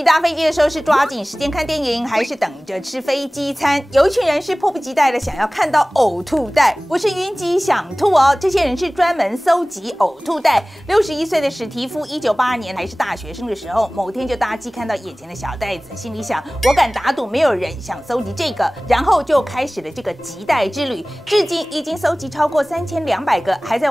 你搭飞机的时候是抓紧时间看电影，还是等着吃飞机餐？有一群人是迫不及待的想要看到呕吐袋，不是晕机想吐哦，这些人是专门搜集呕吐袋。六十一岁的史蒂夫，一九八二年还是大学生的时候，某天就搭机看到眼前的小袋子，心里想：我敢打赌没有人想搜集这个，然后就开始了这个集袋之旅。至今已经搜集超过三千两百个，还在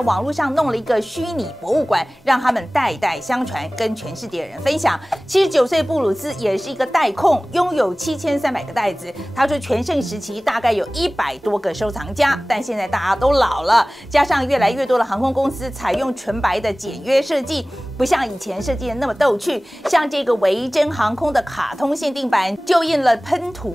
网络上弄了一个虚拟博物馆，让他们代代相传，跟全世界人分享。七十九岁。不布鲁斯也是一个带控，拥有七千三百个袋子。他说，全盛时期大概有一百多个收藏家，但现在大家都老了，加上越来越多的航空公司采用纯白的简约设计，不像以前设计的那么逗趣。像这个维珍航空的卡通限定版，就印了喷吐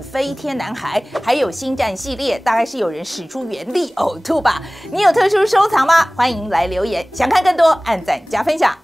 飞天男孩，还有星战系列，大概是有人使出原力呕吐吧？你有特殊收藏吗？欢迎来留言，想看更多，按赞加分享。